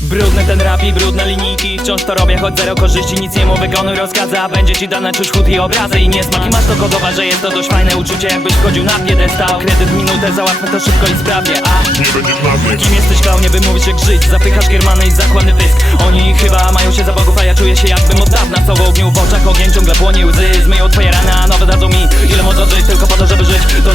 Brudny ten rap i brudne linijki Wciąż to robię, choć zero korzyści Nic nie mu wykonuj rozkazy A będzie ci dane czuć chód i obrazy I niesmak. I masz to kodować, że jest to dość fajne uczucie Jakbyś wchodził na piedestał. Kredyt minutę, załatwmy to szybko i sprawnie A Nie będziesz mnie. Kim jesteś klaunie, by mówić jak żyć? Zapychasz kiermany i zakładny pysk Oni chyba mają się za bogów, a ja czuję się jakbym od dawna Co w ogniu w oczach, ogień. Ciągle płonie łzy Zmyją twoje rany, a nowe dadzą mi Ile można żyć tylko po to,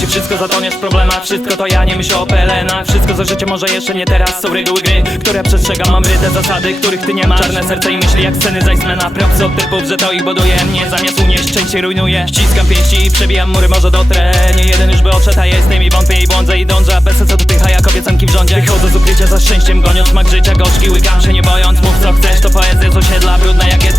Ci wszystko, zatoniesz w problemach Wszystko to ja, nie myślę o pelenach. Wszystko za życie może jeszcze nie teraz Są reguły gry, które przestrzegam. Mam ryte zasady, których ty nie masz. Czarne serce i myśli jak sceny z Icemana. Propsy od typów, że to ich buduje mnie. Zamiast unieść, się rujnuje Ściskam pięści i przebijam mury, może dotrę Nie jeden już by odszedł, a ja jestem i wątpię i błądzę i dążę bez sensu dopycha jak obiecanki w rządzie. Wychodzę z ukrycia za szczęściem, goniąc smak życia Gorzki łykam się nie bojąc, mów co chcesz To poezja z osiedla, brudna jak jest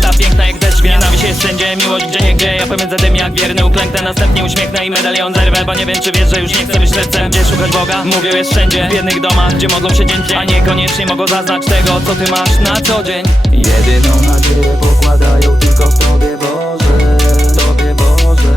ta piękna jak deszcz. Nienawiść jest wszędzie, miłość gdzie nie gdzie Ja pomiędzy tym jak wierny uklęknę Następnie uśmiechnę i medalion zerwę Bo nie czy wiesz, że już nie chcę być śledcem. Gdzie szukać Boga? Mówią jest wszędzie W jednych domach, gdzie modlą się dzień dzień A niekoniecznie mogą zaznać tego, co ty masz na co dzień. Jedyną nadzieję pokładają tylko w Tobie Boże. Tobie Boże,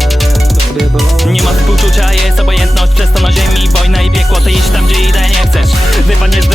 Tobie Boże. Nie ma współczucia, jest obojętność. Przez to na ziemi wojna i piekło Ty iść tam, gdzie idę, nie chcesz. Wypadniesz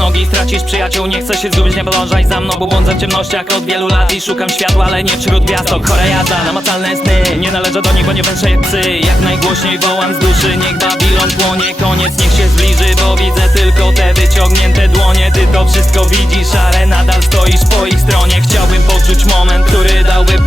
nogi, stracisz przyjaciół Nie chcesz się zgubić, nie podążaj za mną Bo błądzę w ciemnościach od wielu lat I szukam światła, ale nie wśród gwiazdok. Chora jazda, namacalne sny Nie należę do nich, bo nie węszę jak psy. Jak najgłośniej wołam z duszy Niech Babilon płonie, koniec niech się zbliży Bo widzę tylko te wyciągnięte dłonie. Ty to wszystko widzisz, ale nadal stoisz po ich stronie. Chciałbym poczuć moment, który dałby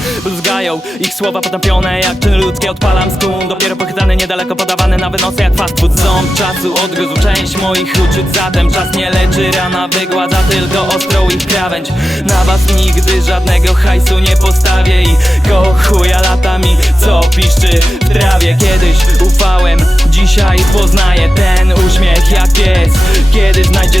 bluzgają ich słowa potępione Jak czyn ludzkie. Odpalam skun Dopiero pochytany, niedaleko podawany na wynosy jak fast food. Ząb czasu odgryzł część moich uczuć. Zatem czas nie leczy, rana wygładza tylko ostrą ich krawędź. Na was nigdy żadnego hajsu nie postawię I koło chuja latami, co piszczy w trawie. Kiedyś ufałem, dzisiaj poznaję ten uśmiech jak pies Kiedy znajdzie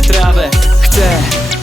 trawę,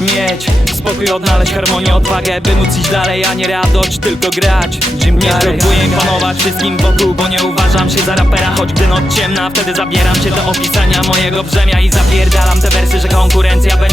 mieć. Spokój, odnaleźć harmonię, odwagę By móc iść dalej, a nie radość, tylko grać. Jim nie spróbuję imponować wszystkim wokół Bo nie uważam się za rapera, choć gdy noc ciemna Wtedy zabieram się do opisania mojego brzemia I zapierdalam te wersy, że konkurencja będzie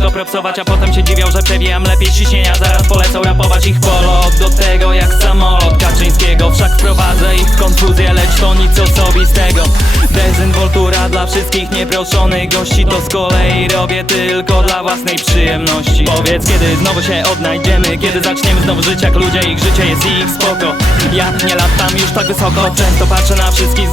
tylko propsować A potem się dziwią, że przewijam lepiej ciśnienia Zaraz polecą rapować ich polot Do tego jak samolot Kaczyńskiego. Wszak wprowadzę ich w konfuzję, lecz to nic osobistego. Dezynwoltura dla wszystkich nieproszonych gości To z kolei robię tylko dla własnej przyjemności. Powiedz kiedy znowu się odnajdziemy Kiedy zaczniemy znowu żyć jak ludzie Ich życie jest ich spoko. Ja nie latam już tak wysoko Często patrzę na wszystkich z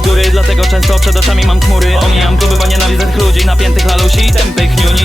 góry Dlatego często przed oczami mam chmury. Omijam kluby, bo nienawidzę tych ludzi Napiętych lalusi i tępych niuni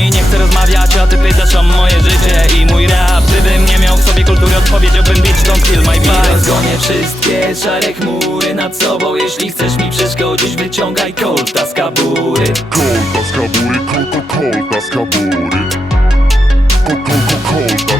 wszystkie szare chmury nad sobą. Jeśli chcesz mi przeszkodzić Wyciągaj kolta z kabury. Kolta z kabury, kolko, kolta z kabury. Kolko, kolta.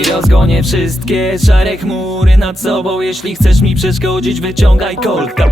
I rozgonię wszystkie szare chmury nad sobą. Jeśli chcesz mi przeszkodzić, wyciągaj kolta.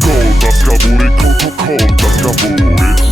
Kolta z kabury, kolko, kolta z kabury. kolta